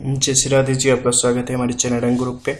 जय श्री राधे जी, आपका स्वागत है हमारे चैनल रंग ग्रुप पे।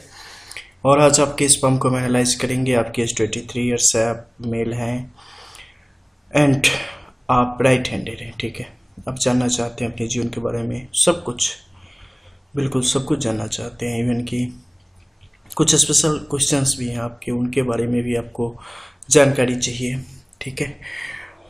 और आज आपके इस पम्प को हम एनालाइज करेंगे। आपकी एज ट्वेंटी थ्री ईयर्स है आप मेल हैं। एंड आप राइट हैंडेड हैं, ठीक है? आप जानना चाहते हैं अपने जीवन के बारे में सब कुछ। बिल्कुल सब कुछ जानना चाहते हैं। इवन कि कुछ स्पेशल क्वेश्चंस भी हैं आपके, उनके बारे में भी आपको जानकारी चाहिए, ठीक है?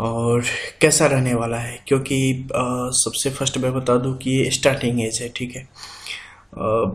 और कैसा रहने वाला है? क्योंकि आ, सबसे फ़र्स्ट मैं बता दूँ कि ये स्टार्टिंग एज है ठीक है? आ,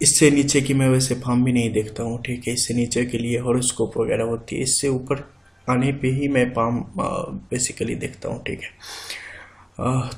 इससे नीचे की मैं वैसे फॉर्म भी नहीं देखता हूँ ठीक है? इससे नीचे के लिए हॉरोस्कोप वगैरह होती है। इससे ऊपर आने पे ही मैं पाम बेसिकली देखता हूँ ठीक है?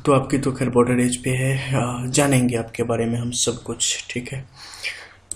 तो आपकी तो खैर बॉर्डर एज पे है। आ, जानेंगे आपके बारे में हम सब कुछ ठीक है?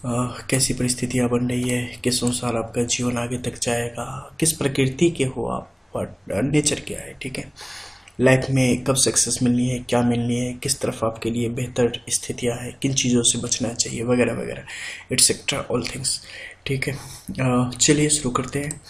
आ, कैसी परिस्थितियाँ बन रही है? किस अनुसार आपका जीवन आगे तक जाएगा? किस प्रकृति के हो आप? और नेचर क्या है, ठीक है? लाइफ में कब सक्सेस मिलनी है, क्या मिलनी है, किस तरफ़ आपके लिए बेहतर स्थितियाँ हैं, किन चीज़ों से बचना चाहिए, वगैरह वगैरह इट्सेट्रा ऑल थिंग्स ठीक है? चलिए शुरू करते हैं।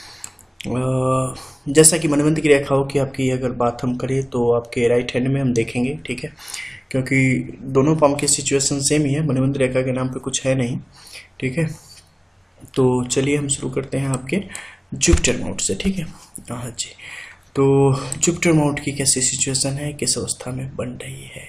जैसा कि मनवंत की रेखाओं की आपकी अगर बात हम करें तो आपके राइट हैंड में हम देखेंगे, ठीक है? क्योंकि दोनों पाम की सिचुएशन सेम ही है मनवंत रेखा के नाम पे कुछ है नहीं, ठीक है? तो चलिए हम शुरू करते हैं आपके जुपिटर माउंट से, ठीक है? हाँ जी। तो जुपिटर माउंट की कैसी सिचुएशन है? किस अवस्था में बन रही है?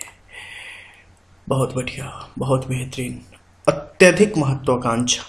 बहुत बढ़िया, बहुत बेहतरीन, अत्यधिक महत्वाकांक्षा,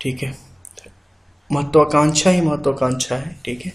ठीक है? महत्वाकांक्षा ही महत्वाकांक्षा है, ठीक है?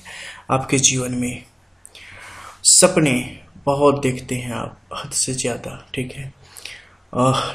आपके जीवन में सपने बहुत देखते हैं आप, हद से ज़्यादा, ठीक है?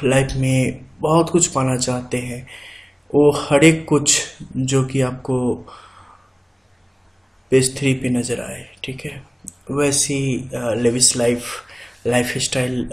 लाइफ में बहुत कुछ पाना चाहते हैं। वो हर एक कुछ जो कि आपको पेज थ्री पे नज़र आए ठीक है? वैसी लेविस लाइफ लाइफ स्टाइल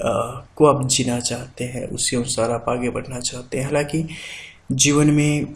को आप जीना चाहते हैं उसी अनुसार आप आगे बढ़ना चाहते हैं। हालाँकि जीवन में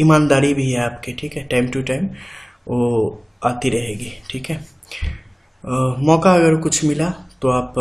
ईमानदारी भी है आपके ठीक है? टाइम टू टाइम वो आती रहेगी ठीक है? आ, मौका अगर कुछ मिला तो आप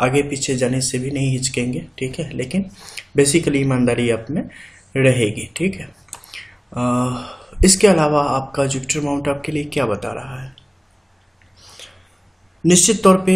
आगे पीछे जाने से भी नहीं हिचकेंगे ठीक है? लेकिन बेसिकली ईमानदारी आप में रहेगी ठीक है? आ, इसके अलावा आपका जुपिटर माउंट आपके लिए क्या बता रहा है? निश्चित तौर पे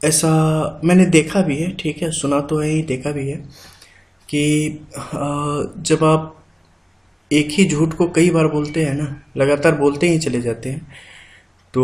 ऐसा मैंने देखा भी है, ठीक है, सुना तो है ही, देखा भी है कि जब आप एक ही झूठ को कई बार बोलते हैं ना, लगातार बोलते ही चले जाते हैं तो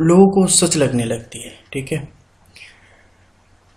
लोगों को सच लगने लगती है, ठीक है?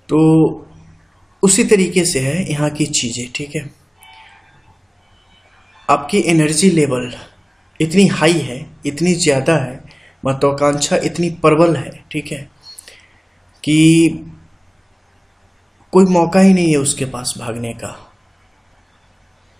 तो उसी तरीके से है यहाँ की चीज़ें, ठीक है? आपकी एनर्जी लेवल इतनी हाई है, इतनी ज़्यादा है, महत्वाकांक्षा इतनी प्रबल है, ठीक है, कि कोई मौका ही नहीं है उसके पास भागने का।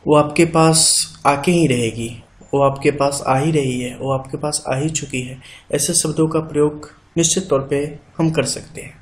वो आपके पास आके ही रहेगी, वो आपके पास आ ही रही है, वो आपके पास आ ही चुकी है, ऐसे शब्दों का प्रयोग निश्चित तौर पे हम कर सकते हैं,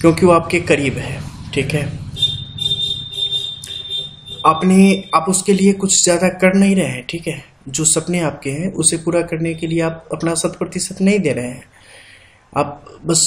क्योंकि वो आपके करीब है, ठीक है। आपने आप उसके लिए कुछ ज़्यादा कर नहीं रहे हैं, ठीक है? जो सपने आपके हैं, उसे पूरा करने के लिए आप अपना शत प्रतिशत नहीं दे रहे हैं। आप बस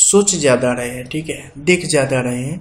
सोच ज़्यादा रहे हैं, ठीक है? देख ज़्यादा रहे हैं,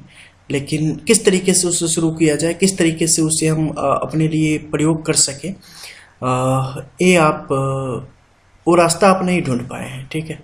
लेकिन किस तरीके से उसे शुरू किया जाए, किस तरीके से उसे हम अपने लिए प्रयोग कर सकें ये आप वो रास्ता आप नहीं ढूंढ पाए हैं, ठीक है?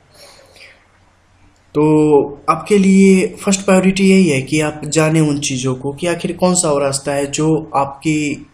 तो आपके लिए फ़र्स्ट प्रायोरिटी यही है कि आप जाने उन चीज़ों को कि आखिर कौन सा वो रास्ता है जो आपकी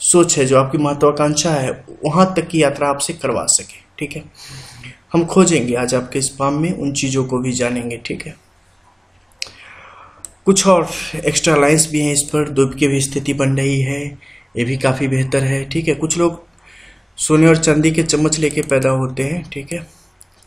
सोच है, जो आपकी महत्वाकांक्षा है, वहाँ तक की यात्रा आपसे करवा सके, ठीक है? हम खोजेंगे आज आपके इस फार्म में, उन चीज़ों को भी जानेंगे, ठीक है? कुछ और एक्स्ट्रा लाइन्स भी हैं इस पर दुब की भी स्थिति बन रही है, ये भी काफ़ी बेहतर है, ठीक है? कुछ लोग सोने और चांदी के चम्मच लेके पैदा होते हैं, ठीक है?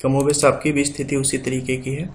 कमोबेश आपकी भी स्थिति उसी तरीके की है।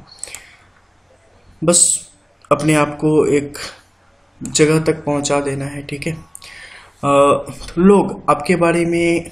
बस अपने आप को एक जगह तक पहुँचा देना है ठीक है? लोग आपके बारे में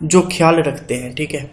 जो ख्याल रखते हैं ठीक है?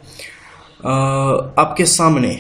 आपके सामने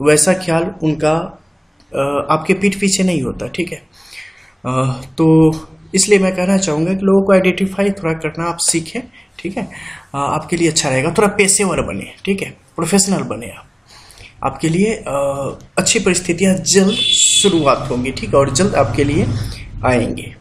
वैसा ख्याल उनका आ, आपके पीठ पीछे नहीं होता ठीक है? आ, तो इसलिए मैं कहना चाहूँगा कि लोगों को आइडेंटिफाई थोड़ा करना आप सीखें ठीक है? आपके लिए अच्छा रहेगा थोड़ा पेशेवर बने ठीक है? प्रोफेशनल बने आप। आपके लिए अच्छी परिस्थितियाँ जल्द शुरुआत होंगी, ठीक है? और जल्द आपके लिए आएँगे।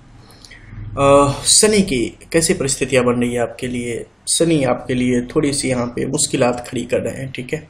शनि की कैसी परिस्थितियाँ बन रही है आपके लिए? शनि आपके लिए थोड़ी सी यहाँ पे मुश्किल खड़ी कर रहे हैं, ठीक है?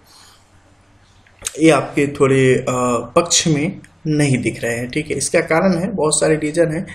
ये आपके थोड़े पक्ष में नहीं दिख रहे हैं, ठीक है? इसका कारण है, बहुत सारे रीजन है।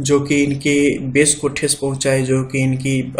जो कि इनके बेस को ठेस पहुँचाए जो कि इनकी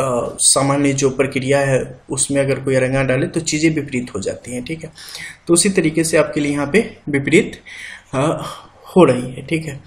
सामान्य जो प्रक्रिया है उसमें अगर कोई रंगा डाले तो चीज़ें विपरीत हो जाती हैं ठीक है? तो उसी तरीके से आपके लिए यहाँ पे विपरीत हो रही है ठीक है?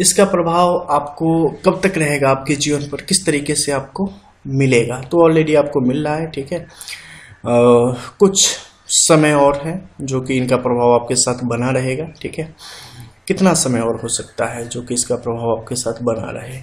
इसका प्रभाव आपको कब तक रहेगा आपके जीवन पर? किस तरीके से आपको मिलेगा? तो ऑलरेडी आपको मिल रहा है ठीक है? आ, कुछ समय और है जो कि इनका प्रभाव आपके साथ बना रहेगा ठीक है? कितना समय और हो सकता है जो कि इसका प्रभाव आपके साथ बना रहे?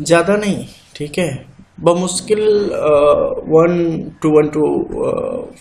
ज़्यादा नहीं, ठीक है? बमुश्किल one two one two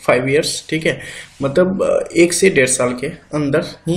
five years ठीक है? मतलब एक से डेढ़ साल के अंदर ही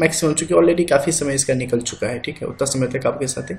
मैक्सिमम चूँकि ऑलरेडी काफ़ी समय इसका निकल चुका है, ठीक है? उतना समय तक आपके साथ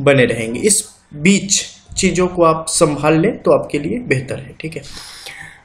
बने रहेंगे। इस बीच चीज़ों को आप संभाल लें तो आपके लिए बेहतर है, ठीक है?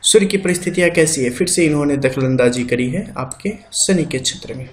सूर्य की परिस्थितियाँ कैसी है? फिर से इन्होंने दखलंदाजी करी है आपके शनि के क्षेत्र में।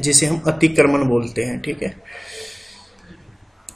जिसे हम अतिक्रमण बोलते हैं ठीक है?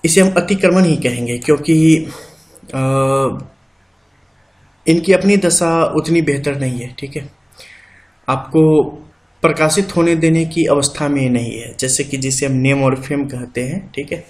इसे हम अतिक्रमण ही कहेंगे क्योंकि आ, इनकी अपनी दशा उतनी बेहतर नहीं है ठीक है? आपको प्रकाशित होने देने की अवस्था में नहीं है जैसे कि जिसे हम नेम और फेम कहते हैं ठीक है?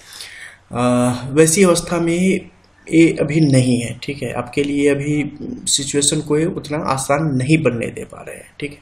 आ, वैसी अवस्था में ये अभी नहीं है ठीक है? आपके लिए अभी सिचुएशन को उतना आसान नहीं बनने दे पा रहे हैं ठीक है?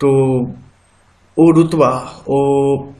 तो वो रुतबा वो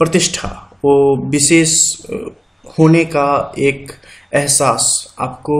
प्रतिष्ठा वो विशेष होने का एक एहसास आपको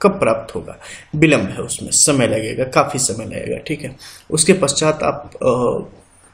कब प्राप्त होगा? विलम्ब है उसमें, समय लगेगा, काफ़ी समय लगेगा, ठीक है? उसके पश्चात आप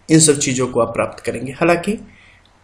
इन सब चीज़ों को आप प्राप्त करेंगे। हालाँकि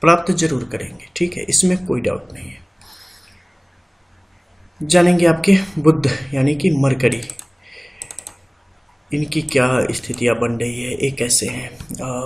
प्राप्त ज़रूर करेंगे, ठीक है? इसमें कोई डाउट नहीं है। जानेंगे आपके बुद्ध, यानी कि मरकरी। इनकी क्या स्थितियाँ बन रही है, ये कैसे हैं?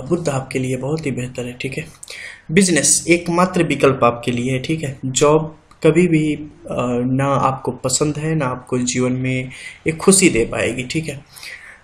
बुद्ध आपके लिए बहुत ही बेहतर है, ठीक है? बिज़नेस एकमात्र विकल्प आपके लिए है ठीक है? जॉब कभी भी ना आपको पसंद है, ना आपको जीवन में एक खुशी दे पाएगी, ठीक है?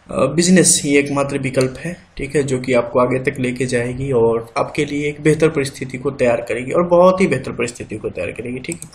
बिज़नेस ही एकमात्र विकल्प है, ठीक है, जो कि आपको आगे तक लेके जाएगी और आपके लिए एक बेहतर परिस्थिति को तैयार करेगी और बहुत ही बेहतर परिस्थिति को तैयार करेगी, ठीक है?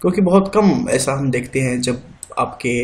क्योंकि बहुत कम ऐसा हम देखते हैं जब आपके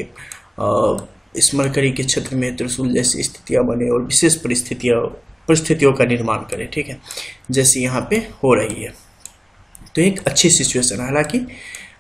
इस मरकरी के क्षेत्र में त्रिशूल जैसी स्थितियाँ बने और विशेष परिस्थितियाँ परिस्थितियों का निर्माण करें ठीक है? जैसी यहाँ पे हो रही है। तो एक अच्छी सिचुएशन है। हालाँकि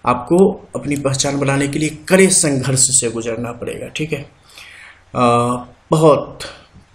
आपको अपनी पहचान बनाने के लिए कड़े संघर्ष से गुजरना पड़ेगा ठीक है? आ, बहुत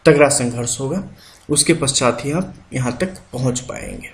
तगड़ा संघर्ष होगा। उसके पश्चात ही आप यहाँ तक पहुँच पाएँगे।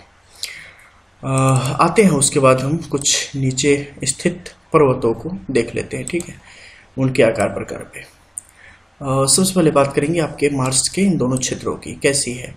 आ, आते हैं। उसके बाद हम कुछ नीचे स्थित पर्वतों को देख लेते हैं ठीक है? उनके आकार प्रकार पे। सबसे पहले बात करेंगे आपके मार्स के इन दोनों क्षेत्रों की, कैसी है?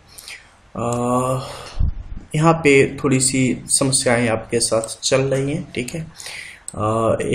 यहाँ पे थोड़ी सी समस्याएँ आपके साथ चल रही हैं, ठीक है?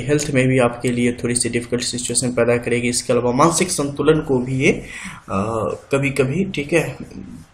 हेल्थ में भी आपके लिए थोड़ी सी डिफ़िकल्ट सिचुएशन पैदा करेगी, इसके अलावा मानसिक संतुलन को भी ये कभी कभी ठीक है,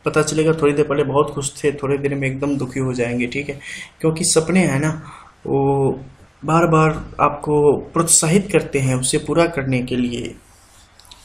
पता चलेगा, थोड़ी देर पहले बहुत खुश थे, थोड़ी देर में एकदम दुखी हो जाएँगे, ठीक है? क्योंकि सपने हैं ना, वो बार बार आपको प्रोत्साहित करते हैं उसे पूरा करने के लिए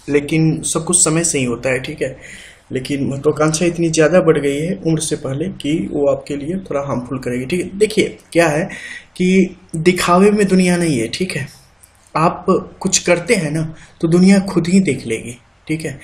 लेकिन सब कुछ समय से ही होता है, ठीक है? लेकिन महत्वाकांक्षा इतनी ज़्यादा बढ़ गई है उम्र से पहले कि वो आपके लिए थोड़ा हार्मफुल करेगी, ठीक है? देखिए, क्या है कि दिखावे में दुनिया नहीं है, ठीक है? आप कुछ करते हैं ना तो दुनिया खुद ही देख लेगी, ठीक है?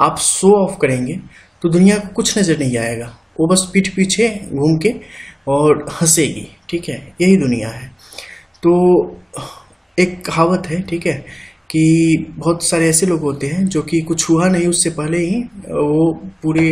आप शो ऑफ़ करेंगे तो दुनिया को कुछ नज़र नहीं आएगा। वो बस पीठ पीछे घूम के और हंसेगी, ठीक है? यही दुनिया है। तो एक कहावत है, ठीक है? कि बहुत सारे ऐसे लोग होते हैं जो कि कुछ हुआ नहीं उससे पहले ही, वो पूरे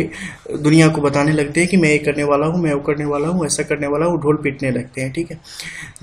दुनिया को बताने लगते हैं कि मैं ये करने वाला हूँ, मैं वो करने वाला हूँ, ऐसा करने वाला हूँ ढोल पीटने लगते हैं, ठीक है?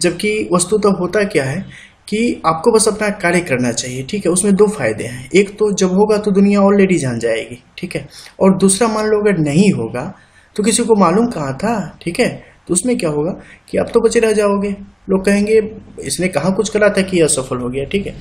जबकि वस्तु तो होता क्या है कि आपको बस अपना कार्य करना चाहिए, ठीक है? उसमें दो फ़ायदे हैं। एक तो जब होगा तो दुनिया ऑलरेडी जान जाएगी, ठीक है? और दूसरा मान लो अगर नहीं होगा तो किसी को मालूम कहाँ था, ठीक है? तो उसमें क्या होगा कि आप तो बचे रह जाओगे। लोग कहेंगे, इसने कहाँ कुछ करा था कि असफल हो गया, ठीक है?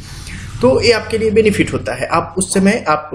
तो ये आपके लिए बेनिफिट होता है। आप उस समय आप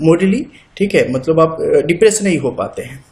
मोडली ठीक है मतलब आप डिप्रेस नहीं हो पाते हैं।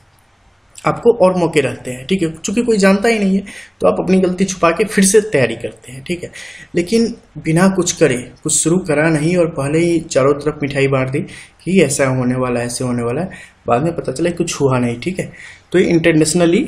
आपको और मौके रहते हैं, ठीक है। चूँकि कोई जानता ही नहीं है तो आप अपनी गलती छुपा के फिर से तैयारी करते हैं, ठीक है। लेकिन बिना कुछ करे, कुछ शुरू करा नहीं और पहले ही चारों तरफ़ मिठाई बांट दी कि ऐसा होने वाला है, ऐसे होने वाला है, बाद में पता चला कुछ हुआ नहीं, ठीक है। तो ये इंटरनेशनली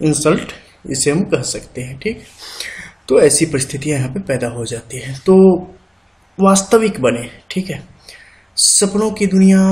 इंसल्ट इसे हम कह सकते हैं, ठीक तो ऐसी परिस्थितियाँ यहाँ पे पैदा हो जाती हैं। तो वास्तविक बने, ठीक है? सपनों की दुनिया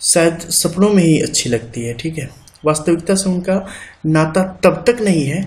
शायद सपनों में ही अच्छी लगती है, ठीक है? वास्तविकता से उनका नाता तब तक नहीं है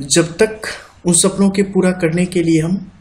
जब तक उन सपनों के पूरा करने के लिए हम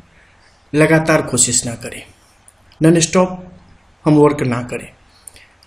लगातार कोशिश ना करें। नन स्टॉप हम वर्क ना करें,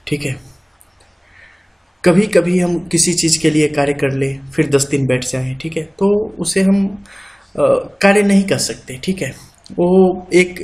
ठीक है? कभी कभी हम किसी चीज़ के लिए कार्य कर ले, फिर दस दिन बैठ जाएँ, ठीक है? तो उसे हम कार्य नहीं कर सकते, ठीक है? वो एक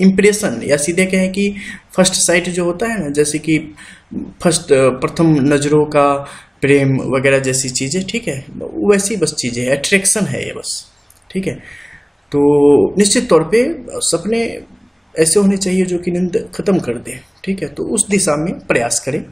इम्प्रेशन या सीधे कहें कि फ़र्स्ट साइट जो होता है ना, जैसे कि फ़र्स्ट प्रथम नज़रों का प्रेम वगैरह जैसी चीज़ें, ठीक है? वैसी बस चीज़ें हैं अट्रैक्शन है ये बस, ठीक है? तो निश्चित तौर पे सपने ऐसे होने चाहिए जो कि नींद खत्म कर दे, ठीक है? तो उस दिशा में प्रयास करें।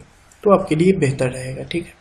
तो आपके लिए बेहतर रहेगा, ठीक है?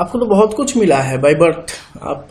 आपको तो बहुत कुछ मिला है बाई बर्थ आप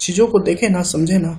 चीज़ों को देखें ना, समझें ना।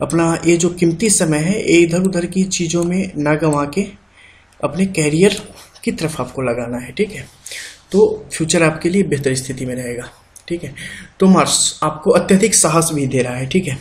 अपना ये जो कीमती समय है, ये इधर उधर की चीज़ों में ना गंवा के अपने कैरियर की तरफ़ आपको लगाना है, ठीक है? तो फ्यूचर आपके लिए बेहतर स्थिति में रहेगा, ठीक है? तो मार्स आपको अत्यधिक साहस भी दे रहा है, ठीक है?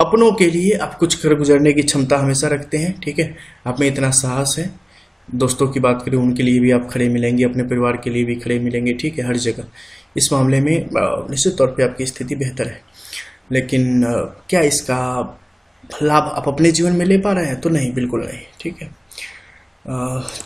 अपनों के लिए आप कुछ कर गुजरने की क्षमता हमेशा रखते हैं, ठीक है? आप में इतना साहस है। दोस्तों की बात करें, उनके लिए भी आप खड़े मिलेंगे, अपने परिवार के लिए भी खड़े मिलेंगे, ठीक है, हर जगह। इस मामले में निश्चित तौर पे आपकी स्थिति बेहतर है। लेकिन क्या इसका लाभ आप अपने जीवन में ले पा रहे हैं? तो नहीं, बिल्कुल नहीं, ठीक है।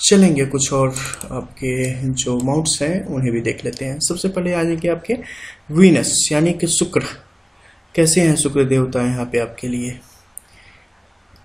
चलेंगे कुछ और आपके जो माउंट्स हैं, उन्हें भी देख लेते हैं। सबसे पहले आ जाएँगे आपके वीनस यानी कि शुक्र। कैसे हैं शुक्र देवता यहाँ पे आपके लिए?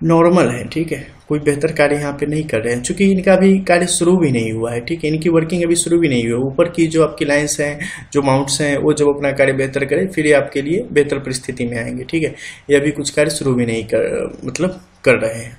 नॉर्मल है, ठीक है? कोई बेहतर कार्य यहाँ पे नहीं कर रहे हैं। चूँकि इनका भी कार्य शुरू भी नहीं हुआ है, ठीक है? इनकी वर्किंग अभी शुरू भी नहीं हुआ ऊपर की जो आपकी लाइन्स हैं, जो माउंट्स हैं, वो जब अपना कार्य बेहतर करें, फिर ये आपके लिए बेहतर परिस्थिति में आएँगे, ठीक है? ये अभी कुछ कार्य शुरू भी नहीं कर मतलब कर रहे हैं।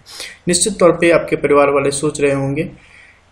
निश्चित तौर पर आपके परिवार वाले सोच रहे होंगे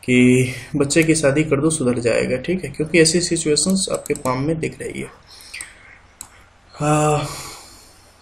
कि बच्चे की शादी कर दो, सुधर जाएगा, ठीक है? क्योंकि ऐसी सिचुएशंस आपके पाम में दिख रही है।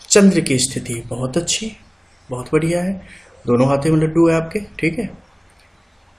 चंद्र की स्थिति बहुत अच्छी बहुत बढ़िया है। दोनों हाथे में लड्डू है आपके, ठीक है?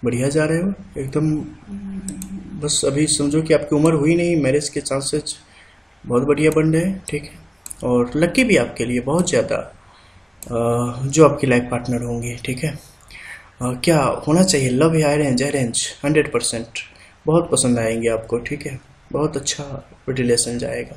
बढ़िया जा रहे हो, एकदम, बस अभी समझो कि आपकी उम्र हुई नहीं मैरिज के चांसेस बहुत बढ़िया बन रहे हैं, ठीक है? और लकी भी आपके लिए बहुत ज़्यादा जो आपकी लाइफ पार्टनर होंगे, ठीक है? क्या होना चाहिए? लव या अरेंज अरेंज हंड्रेड परसेंट बहुत पसंद आएँगे आपको, ठीक है? बहुत अच्छा रिलेशन जाएगा।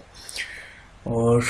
और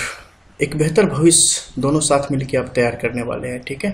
एक बेहतर भविष्य दोनों साथ मिलकर आप तैयार करने वाले हैं ठीक है?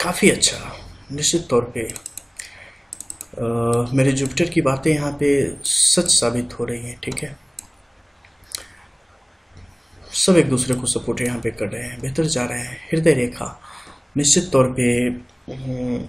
काफ़ी अच्छा निश्चित तौर पे। आ, मेरे जुपिटर की बातें यहाँ पे सच साबित हो रही हैं ठीक है? सब एक दूसरे को सपोर्ट यहाँ पे कर रहे हैं बेहतर जा रहे हैं। हृदय रेखा निश्चित तौर पे हम्म,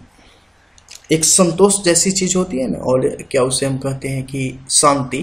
एक संतोष जैसी चीज़ होती है ना और क्या उसे हम कहते हैं कि शांति।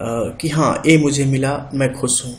कि हाँ ये मुझे मिला, मैं खुश हूँ।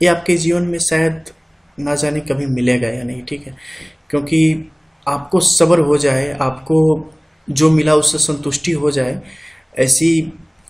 ये आपके जीवन में शायद ना जाने कभी मिलेगा या नहीं, ठीक है? क्योंकि आपको सब्र हो जाए, आपको जो मिला उससे संतुष्टि हो जाए, ऐसी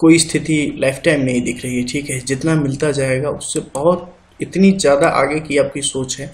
कोई स्थिति लाइफ टाइम नहीं दिख रही है ठीक है? जितना मिलता जाएगा, उससे बहुत इतनी ज़्यादा आगे की आपकी सोच है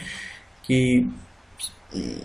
कि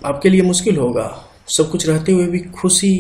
आपके लिए मुश्किल होगा। सब कुछ रहते हुए भी खुशी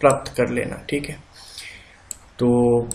प्राप्त कर लेना, ठीक है? तो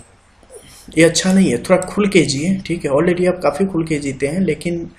ये अच्छा नहीं है, थोड़ा खुल के जिए, ठीक है? ऑलरेडी आप काफ़ी खुल के जीते हैं, लेकिन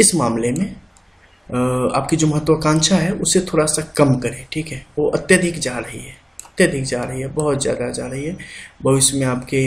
इस मामले में आपकी जो महत्वाकांक्षा है, उसे थोड़ा सा कम करें, ठीक है? वो अत्यधिक जा रही है, अत्यधिक जा रही है, बहुत ज़्यादा जा रही है। भविष्य में आपके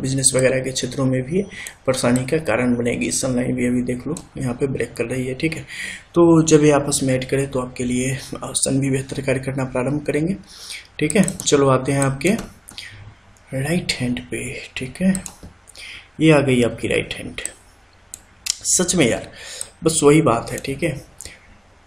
बिज़नेस वगैरह के क्षेत्रों में भी परेशानी का कारण बनेगी। इस सनलाइन भी अभी देख लो, यहाँ पे ब्रेक कर रही है, ठीक है? तो जब ये आपस में ऐड करें तो आपके लिए सन भी बेहतर कार्य करना प्रारंभ करेंगे, ठीक है? चलो आते हैं आपके राइट हैंड पे, ठीक है? ये आ गई आपकी राइट हैंड। सच में यार, बस वही बात है, ठीक है?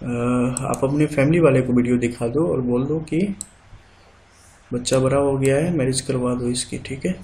आप अपने फैमिली वाले को वीडियो दिखा दो और बोल दो कि बच्चा बड़ा हो गया है, मैरिज करवा दो इसकी, ठीक है?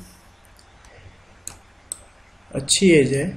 अच्छी एज है,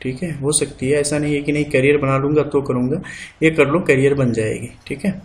ठीक है? हो सकती है, ऐसा नहीं है कि नहीं, करियर बना लूँगा तो करूँगा, ये कर लो, करियर बन जाएगी, ठीक है?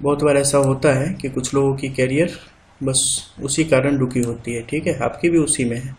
बहुत बार ऐसा होता है कि कुछ लोगों की करियर बस उसी कारण रुकी होती है, ठीक है? आपकी भी उसी में है।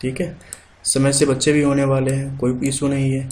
ठीक है? समय से बच्चे भी होने वाले हैं, कोई इशू नहीं है।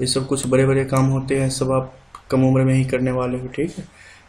ये सब कुछ बड़े बड़े काम होते हैं, सब आप कम उम्र में ही करने वाले हो, ठीक है?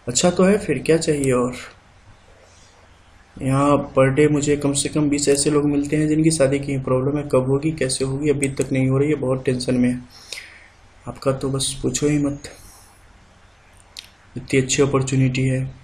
अच्छा तो है फिर, क्या चाहिए और? यहाँ पर डे मुझे कम से कम बीस ऐसे लोग मिलते हैं जिनकी शादी की प्रॉब्लम है। कब होगी, कैसे होगी, अभी तक नहीं हो रही है, बहुत टेंशन में है। आपका तो बस पूछो ही मत। इतनी अच्छी अपॉर्चुनिटी है।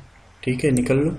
ठीक है, निकल लो।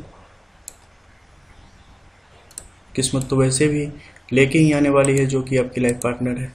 किस्मत तो वैसे भी लेके ही आने वाली है, जो कि आपकी लाइफ पार्टनर है।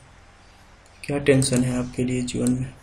क्या टेंशन है आपके लिए जीवन में?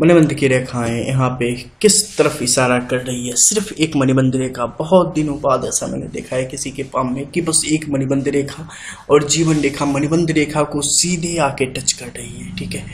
मणिबंध की रेखाएँ यहाँ पे किस तरफ़ इशारा कर रही है? सिर्फ़ एक मणिबंध रेखा। बहुत दिनों बाद ऐसा मैंने देखा है किसी के पाम में कि बस एक मणिबंध रेखा और जीवन रेखा मणिबंध रेखा को सीधे आके टच कर रही है, ठीक है?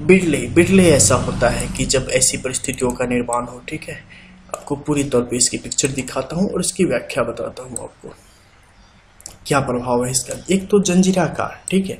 बिरले बिरले ऐसा होता है कि जब ऐसी परिस्थितियों का निर्माण हो, ठीक है? आपको पूरी तौर पे इसकी पिक्चर दिखाता हूँ और इसकी व्याख्या बताता हूँ आपको। क्या प्रभाव है इसका? एक तो जंजीराकार, ठीक है?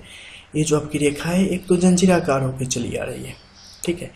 ये जो आपकी रेखा है, एक तो जंजीराकार होकर चली आ रही है, ठीक है?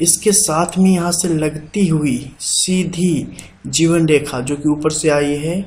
इसके साथ में यहाँ से लगती हुई सीधी जीवन रेखा जो कि ऊपर से आई है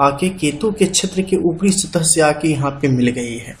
आके केतु के क्षेत्र के ऊपरी सतह से आके यहाँ पे मिल गई है।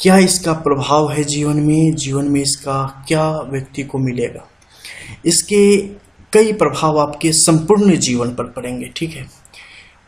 क्या इसका प्रभाव है जीवन में? जीवन में इसका क्या व्यक्ति को मिलेगा? इसके कई प्रभाव आपके संपूर्ण जीवन पर पड़ेंगे, ठीक है?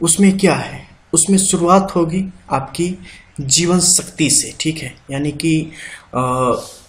उसमें क्या है? उसमें शुरुआत होगी आपकी जीवन शक्ति से, ठीक है? यानी कि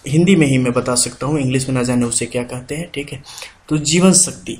हिंदी में ही मैं बता सकता हूँ, इंग्लिश में ना जाने उसे क्या कहते हैं, ठीक है? तो जीवन शक्ति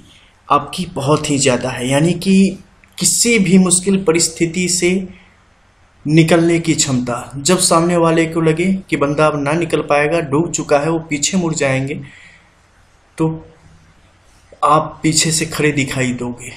आपकी बहुत ही ज़्यादा है। यानी कि किसी भी मुश्किल परिस्थिति से निकलने की क्षमता। जब सामने वाले को लगे कि बंदा अब ना निकल पाएगा, डूब चुका है, वो पीछे मुड़ जाएँगे तो आप पीछे से खड़े दिखाई दोगे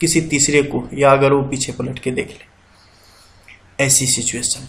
किसी तीसरे को, या अगर वो पीछे पलट के देख ले। ऐसी सिचुएशन।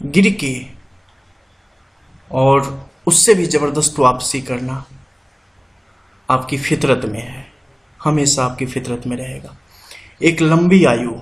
गिर के और उससे भी ज़बरदस्त वापसी करना आपकी फितरत में है। हमेशा आपकी फितरत में रहेगा। एक लंबी आयु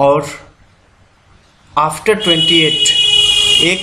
और आफ्टर 28 एक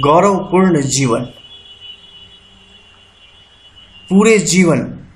गौरवपूर्ण जीवन, पूरे जीवन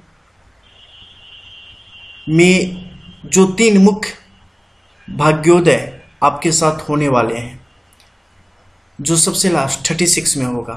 में जो तीन मुख्य भाग्योदय आपके साथ होने वाले हैं, जो सबसे लास्ट थर्टी सिक्स में होगा,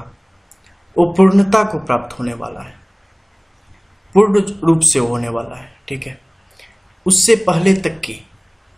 वो पूर्णता को प्राप्त होने वाला है, पूर्ण रूप से होने वाला है, ठीक है? उससे पहले तक की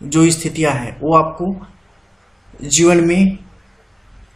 जो स्थितियाँ हैं, वो आपको जीवन में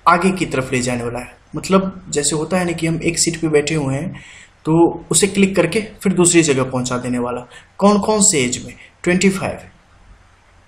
आगे की तरफ़ ले जाने वाला है। मतलब जैसे होता है ना कि हम एक सीट पे बैठे हुए हैं तो उसे क्लिक करके फिर दूसरी जगह पहुँचा देने वाला। कौन कौन से एज में? Twenty five,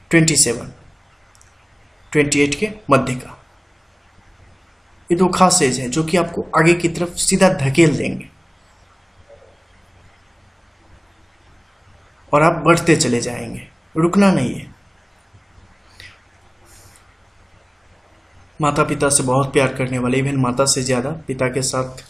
twenty seven, twenty eight के मध्य का। ये दो खास एज है जो कि आपको आगे की तरफ़ सीधा धकेल देंगे। और आप बढ़ते चले जाएँगे। रुकना नहीं है। माता पिता से बहुत प्यार करने वाले इवन माता से ज़्यादा, पिता के साथ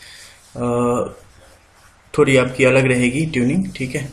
थोड़ी आपकी अलग रहेगी ट्यूनिंग ठीक है?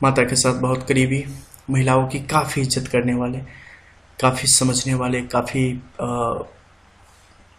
माता के साथ बहुत करीबी, महिलाओं की काफ़ी इज़्ज़त करने वाले, काफ़ी समझने वाले, काफ़ी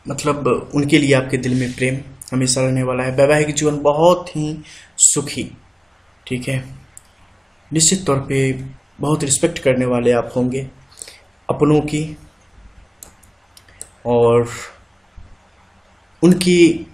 मतलब उनके लिए आपके दिल में प्रेम हमेशा रहने वाला है। वैवाहिक जीवन बहुत ही सुखी, ठीक है? निश्चित तौर पे बहुत रिस्पेक्ट करने वाले आप होंगे, अपनों की और उनकी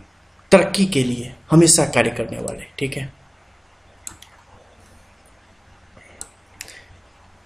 तरक्की के लिए हमेशा कार्य करने वाले, ठीक है?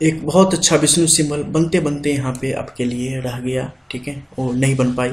एक बहुत अच्छा विष्णु सिंबल बनते बनते यहाँ पे आपके लिए रह गया, ठीक है? वो नहीं बन पाई,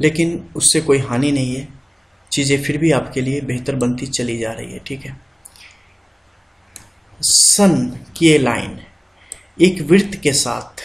लेकिन उससे कोई हानि नहीं है। चीज़ें फिर भी आपके लिए बेहतर बनती चली जा रही है, ठीक है? सन की ये लाइन, एक वृत्त के साथ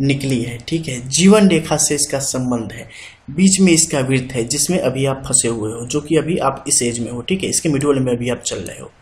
निकली है, ठीक है? जीवन रेखा से इसका संबंध है। बीच में इसका वृत्त है, जिसमें अभी आप फंसे हुए हो, जो कि अभी आप इस एज में हो, ठीक है? इसके मिडोल में अभी आप चल रहे हो।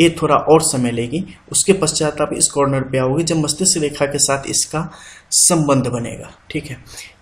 ये थोड़ा और समय लेगी। उसके पश्चात आप इस कॉर्नर पे आओगे, जब मस्तिष्क रेखा के साथ इसका संबंध बनेगा, ठीक है?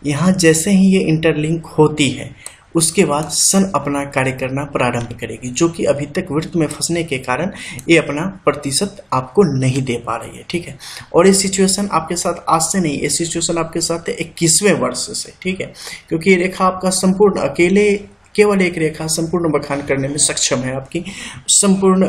यहाँ जैसे ही ये इंटरलिंक होती है उसके बाद सन अपना कार्य करना प्रारंभ करेगी, जो कि अभी तक वृत्त में फंसने के कारण ये अपना प्रतिशत आपको नहीं दे पा रही है, ठीक है? और ये सिचुएशन आपके साथ आज से नहीं, ये सिचुएशन आपके साथ है इक्कीसवें वर्ष से, ठीक है? क्योंकि ये रेखा आपका संपूर्ण अकेले, केवल एक रेखा संपूर्ण बखान करने में सक्षम है आपकी, संपूर्ण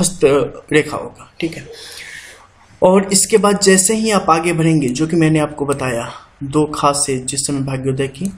हस्त रेखा होगा, ठीक है? और इसके बाद जैसे ही आप आगे बढ़ेंगे, जो कि मैंने आपको बताया, दो खास से जिस समय भाग्योदय की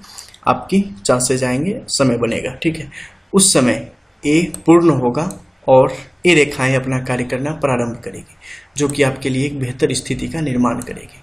आपकी चांसेस आएँगे समय बनेगा, ठीक है? उस समय ए पूर्ण होगा और ये रेखाएँ अपना कार्य करना प्रारंभ करेगी, जो कि आपके लिए एक बेहतर स्थिति का निर्माण करेगी।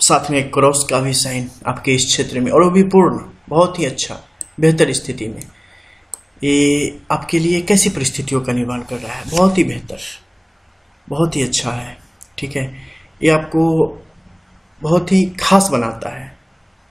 साथ में क्रॉस का भी साइन आपके इस क्षेत्र में, और वो भी पूर्ण, बहुत ही अच्छा बेहतर स्थिति में। ये आपके लिए कैसी परिस्थितियों का निर्माण कर रहा है? बहुत ही बेहतर, बहुत ही अच्छा है, ठीक है? ये आपको बहुत ही खास बनाता है।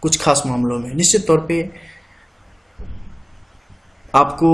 कुछ खास मामलों में। निश्चित तौर पे आपको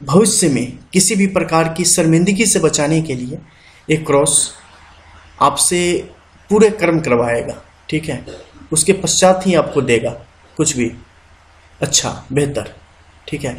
भविष्य में किसी भी प्रकार की शर्मिंदगी से बचाने के लिए एक क्रॉस आपसे पूरे कर्म करवाएगा, ठीक है? उसके पश्चात ही आपको देगा कुछ भी। अच्छा बेहतर, ठीक है?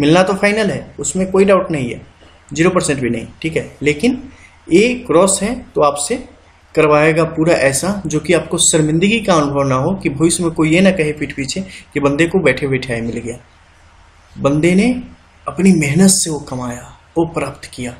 मिलना तो फाइनल है, उसमें कोई डाउट नहीं है ज़ीरो परसेंट भी नहीं, ठीक है? लेकिन ए क्रॉस है तो आपसे करवाएगा पूरा ऐसा जो कि आपको शर्मिंदगी का अनुभव ना हो कि भविष्य में कोई ये ना कहे पीठ पीछे कि बंदे को बैठे बैठे मिल गया। बंदे ने अपनी मेहनत से वो कमाया, वो प्राप्त किया।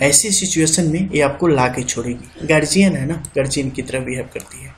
ऐसी सिचुएशन में ये आपको ला के छोड़ेगी। गार्जियन है ना, गार्जियन की तरह बिहेव करती है।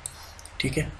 ठीक है?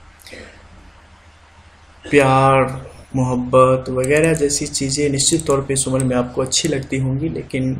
प्यार, मोहब्बत वगैरह जैसी चीज़ें निश्चित तौर पे इस उम्र में आपको अच्छी लगती होंगी, लेकिन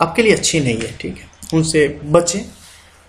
आपके लिए अच्छी नहीं है, ठीक है? उनसे बचें।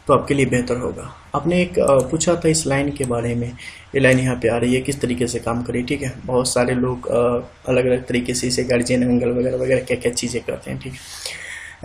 तो आपके लिए बेहतर होगा। आपने एक पूछा था इस लाइन के बारे में। ये लाइन यहाँ पे आ रही है, किस तरीके से काम करे, ठीक है? बहुत सारे लोग अलग अलग तरीके से इसे गार्जियन एंगल वगैरह वगैरह क्या क्या चीज़ें करते हैं, ठीक है?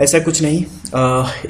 ऐसा कुछ नहीं।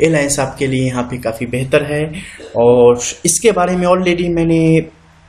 ये लाइन्स आपके लिए यहाँ पे काफ़ी बेहतर है। और इसके बारे में ऑलरेडी मैंने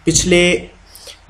पिछले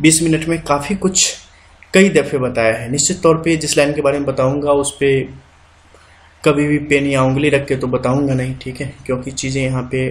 20 मिनट में काफ़ी कुछ कई दफ़े बताया है। निश्चित तौर पे जिस लाइन के बारे में बताऊँगा, उस पर कभी भी पेन या उंगली रख के तो बताऊँगा नहीं, ठीक है? क्योंकि चीज़ें यहाँ पे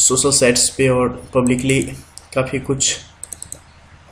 सोशल साइट्स पे और पब्लिकली काफ़ी कुछ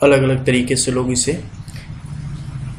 अलग अलग तरीके से लोग इसे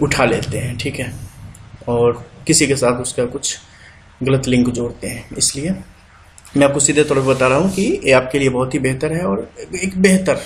उठा लेते हैं, ठीक है? और किसी के साथ उसका कुछ गलत लिंक जोड़ते हैं, इसलिए मैं आपको सीधे तौर पर बता रहा हूँ कि ये आपके लिए बहुत ही बेहतर है और एक बेहतर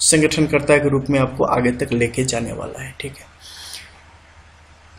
संगठनकर्ता के रूप में आपको आगे तक लेके जाने वाला है, ठीक है?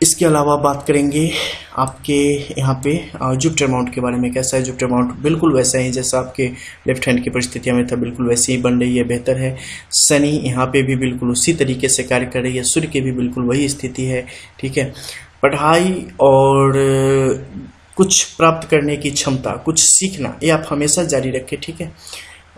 इसके अलावा बात करेंगे आपके यहाँ पे जुपिटर माउंट के बारे में, कैसा है जुपिटर माउंट बिल्कुल वैसा ही जैसा आपके लेफ़्ट हैंड की परिस्थितियाँ में था बिल्कुल वैसे ही बन रही है, बेहतर है। शनि यहाँ पे भी बिल्कुल उसी तरीके से कार्य कर रही है, सूर्य की भी बिल्कुल वही स्थिति है, ठीक है? पढ़ाई और कुछ प्राप्त करने की क्षमता, कुछ सीखना, ये आप हमेशा जारी रखें, ठीक है?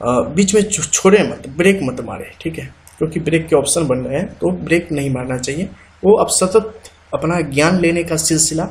बीच में छोड़े मत ब्रेक मत मारे, ठीक है? क्योंकि ब्रेक के ऑप्शन बन रहे हैं तो ब्रेक नहीं मारना चाहिए। वो अब सतत अपना ज्ञान लेने का सिलसिला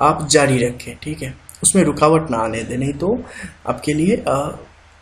आप जारी रखें, ठीक है? उसमें रुकावट ना आने दें, नहीं तो आपके लिए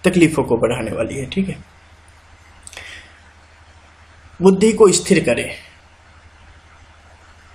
तकलीफ़ों को बढ़ाने वाली है, ठीक है? बुद्धि को स्थिर करें,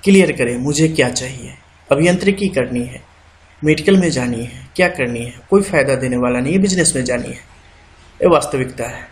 क्लियर करें, मुझे क्या चाहिए? अभियंत्रिकी करनी है, मेडिकल में जानी है, क्या करनी है? कोई फ़ायदा देने वाला नहीं है, बिज़नेस में जानी है। ये वास्तविकता है।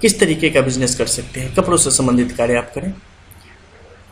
किस तरीके का बिज़नेस कर सकते हैं? कपड़ों से संबंधित कार्य आप करें।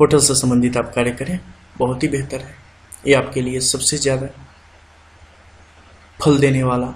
होटल से संबंधित आप कार्य करें, बहुत ही बेहतर है। ये आपके लिए सबसे ज़्यादा फल देने वाला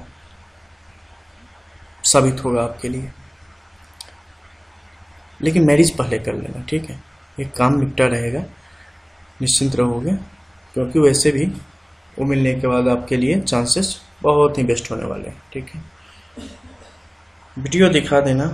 साबित होगा आपके लिए। लेकिन मैरिज पहले कर लेना, ठीक है? एक काम निपटा रहेगा, निश्चिंत रहोगे, क्योंकि वैसे भी वो मिलने के बाद आपके लिए चांसेस बहुत ही बेस्ट होने वाले हैं, ठीक है? वीडियो दिखा देना।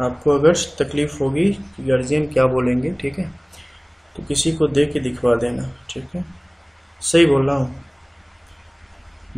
आपको अगर तकलीफ़ होगी, गार्जियन क्या बोलेंगे, ठीक है? तो किसी को दे के दिखवा देना, ठीक है? सही बोल रहा हूँ?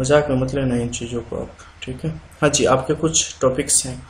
मज़ाक में मतलब नहीं इन चीज़ों को आप, ठीक है? हाँ जी, आपके कुछ टॉपिक्स हैं।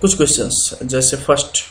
कुछ क्वेश्चंस जैसे फ़र्स्ट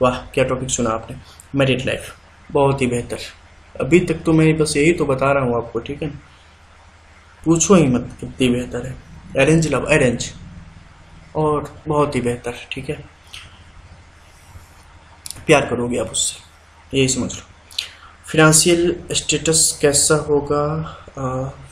वाह, क्या टॉपिक सुना आपने? मैरिड लाइफ बहुत ही बेहतर। अभी तक तो मैं बस यही तो बता रहा हूँ आपको, ठीक है? पूछो ही मत कितनी बेहतर है। अरेंज लव अरेंज और बहुत ही बेहतर ठीक है? प्यार करोगे आप उससे यही समझ लो। फिनेंशियल स्टेटस कैसा होगा?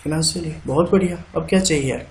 फिनेंशियली बहुत बढ़िया। अब क्या चाहिए यार?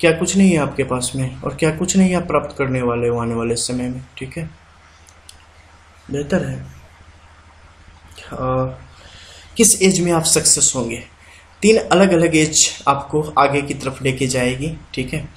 क्या कुछ नहीं है आपके पास में और क्या कुछ नहीं आप प्राप्त करने वाले हो आने वाले समय में ठीक है? बेहतर है। आ, किस एज में आप सक्सेस होंगे? तीन अलग अलग एज आपको आगे की तरफ़ लेके जाएगी ठीक है?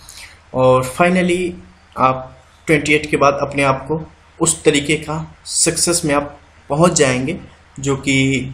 और फाइनली आप 28 के बाद अपने आप को उस तरीके का सक्सेस में आप पहुँच जाएँगे, जो कि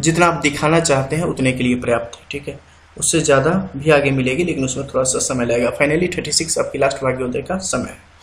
जितना आप दिखाना चाहते हैं, उतने के लिए पर्याप्त है, ठीक है? उससे ज़्यादा भी आगे मिलेगी, लेकिन उसमें थोड़ा सा समय लगेगा। फाइनली 36 आपकी लास्ट भाग्योदय का समय है।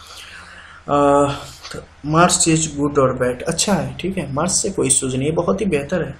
मार्स इज़ गुड और बैड अच्छा है, ठीक है। मार्स से कोई इश्यूज़ नहीं है, बहुत ही बेहतर है।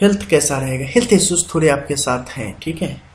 हेल्थ कैसा रहेगा? हेल्थ इश्यूज़ थोड़े आपके साथ हैं, ठीक है?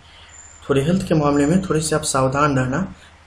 थोड़े हेल्थ के मामले में थोड़े से आप सावधान रहना,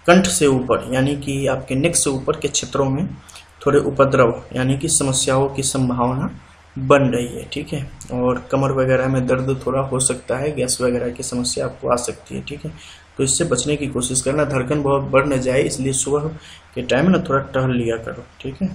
कंठ से ऊपर, यानी कि आपके नेक से ऊपर के क्षेत्रों में थोड़े उपद्रव, यानी कि समस्याओं की संभावना बन रही है, ठीक है? और कमर वगैरह में दर्द थोड़ा हो सकता है, गैस वगैरह की समस्या आपको आ सकती है, ठीक है? तो इससे बचने की कोशिश करना, धड़कन बहुत बढ़ न जाए, इसलिए सुबह के टाइम ना थोड़ा टहल लिया करो, ठीक है?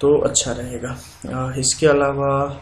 तो अच्छा रहेगा। इसके अलावा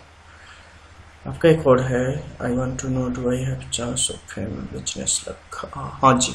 आपका एक और है। I want to know do I have chance of fame business रखा हाँ जी।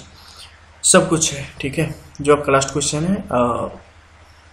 सब कुछ है ठीक है? जो आपका लास्ट क्वेश्चन है आ,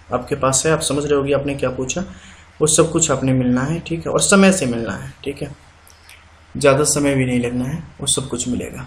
आपके पास है। आप समझ रहे होगी आपने क्या पूछा। वो सब कुछ आपने मिलना है ठीक है? और समय से मिलना है ठीक है? ज़्यादा समय भी नहीं लगना है वो सब कुछ मिलेगा।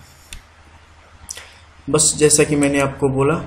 बस जैसा कि मैंने आपको बोला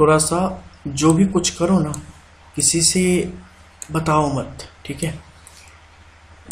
थोड़ा सा जो भी कुछ करो ना किसी से बताओ मत ठीक है?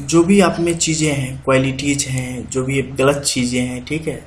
जो भी आप में चीज़ें हैं क्वालिटीज़ हैं, जो भी गलत चीज़ें हैं, ठीक है?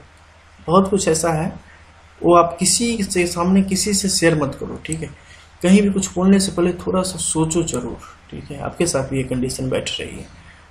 बहुत कुछ ऐसा है, वो आप किसी से, सामने किसी से शेयर मत करो, ठीक है? कहीं भी कुछ बोलने से पहले थोड़ा सा सोचो ज़रूर, ठीक है? आपके साथ भी ये कंडीशन बैठ रही है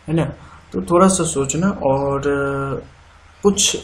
है ना? तो थोड़ा सा सोचना और, कुछ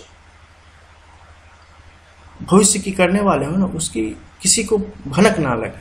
भविष्य की करने वाले हो ना, उसकी किसी को भनक ना लगे,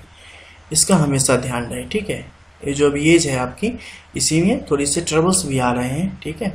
इसका हमेशा ध्यान रहे, ठीक है? ये जो अभी एज है आपकी, इसी में थोड़ी से ट्रबल्स भी आ रहे हैं, ठीक है?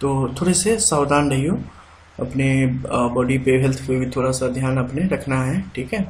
तो थोड़े से सावधान रहियो। अपने बॉडी पे हेल्थ पे भी थोड़ा सा ध्यान अपने रखना है, ठीक है?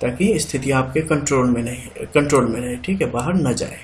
ताकि स्थिति आपके कंट्रोल में नहीं कंट्रोल में रहे, ठीक है? बाहर न जाए।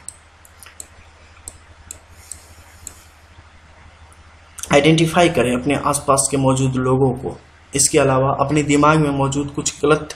आइडेंटिफाई करें अपने आसपास के मौजूद लोगों को। इसके अलावा अपने दिमाग में मौजूद कुछ गलत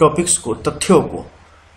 टॉपिक्स को, तथ्यों को,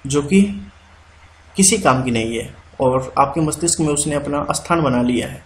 जो कि किसी काम की नहीं है और आपके मस्तिष्क में उसने अपना स्थान बना लिया है।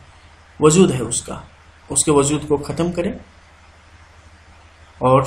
वजूद है उसका। उसके वजूद को ख़त्म करें और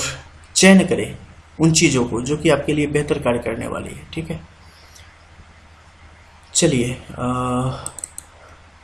चयन करें उन चीज़ों को जो कि आपके लिए बेहतर कार्य करने वाली है, ठीक है? चलिए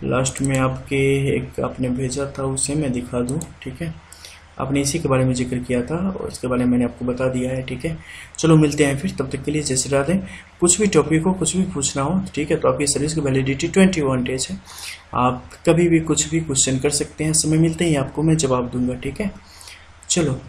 लास्ट में आपके एक आपने भेजा था, उसे मैं दिखा दूँ, ठीक है? आपने इसी के बारे में ज़िक्र किया था और इसके बारे में मैंने आपको बता दिया है, ठीक है? चलो मिलते हैं फिर, तब तक के लिए जैसे राधे। कुछ भी टॉपिक हो, कुछ भी पूछना हो, ठीक है तो आपकी सर्विस की वैलिडिटी ट्वेंटी वन डेज़ है। आप कभी भी कुछ भी क्वेश्चन कर सकते हैं, समय मिलते ही आपको मैं जवाब दूँगा, ठीक है? चलो।